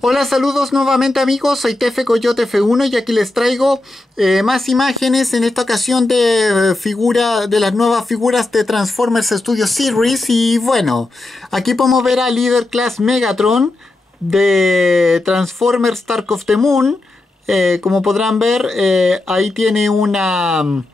Hola, saludos nuevamente amigos, soy Tefe Coyote F1 y aquí les traigo eh, más imágenes en esta ocasión de figura de las nuevas figuras de Transformers Studio Series. Y bueno, aquí podemos ver a Leader Class Megatron de Transformers Dark of the Moon, eh, como podrán ver eh, ahí tiene una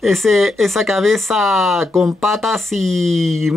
esa cabeza con patas y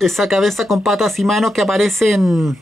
esa cabeza con patas y manos que aparecen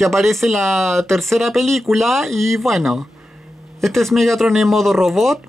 que aparece en la tercera película y bueno, este es Megatron en modo robot.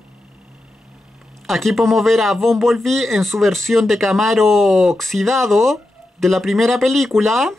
Aquí podemos ver a Bumblebee en su versión de Camaro oxidado de la primera película.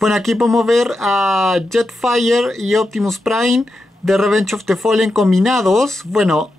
Bueno, aquí podemos ver a Jetfire y Optimus Prime de Revenge of the Fallen combinados. Bueno,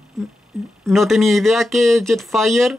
no tenía idea que Jetfire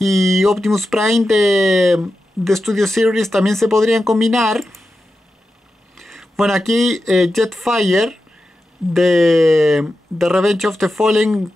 y Optimus Prime de de Studio Series también se podrían combinar. Bueno, aquí eh, Jetfire de, de, Revenge of the Fallen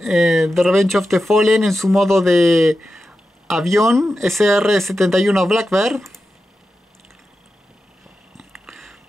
eh, de Revenge of the Fallen en su modo de avión SR-71 Blackbird.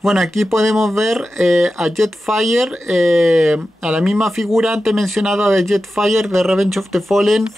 Bueno, aquí podemos ver eh, a Jetfire, a la misma figura antes mencionada de Jetfire de Revenge of the Fallen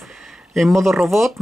en modo robot.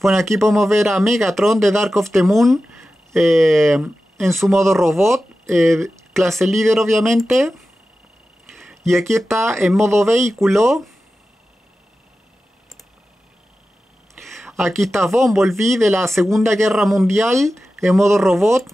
Bueno, aquí podemos ver a Megatron de Dark of the Moon eh, en su modo robot, eh, clase líder obviamente. Y aquí está en modo vehículo. Aquí está Bumblebee de la Segunda Guerra Mundial en modo robot.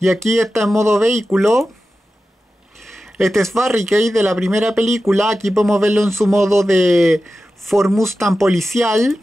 Y aquí está en modo vehículo. Este es Barricade de la primera película. Aquí podemos verlo en su modo de Ford Mustang policial.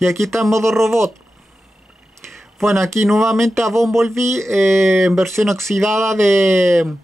Y aquí está en modo robot. Bueno, aquí nuevamente a Bumblebee eh, en versión oxidada de,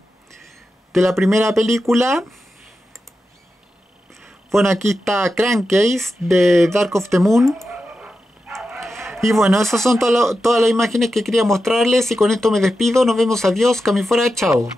de la primera película. Bueno, aquí está Crankcase de Dark of the Moon. Y bueno, esas son todas las imágenes que quería mostrarles. Y con esto me despido. Nos vemos. Adiós. Cami fuera. Chao.